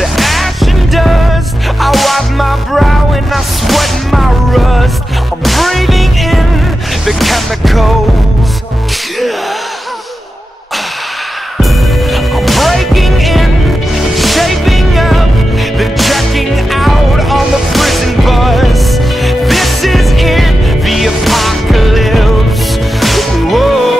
to act.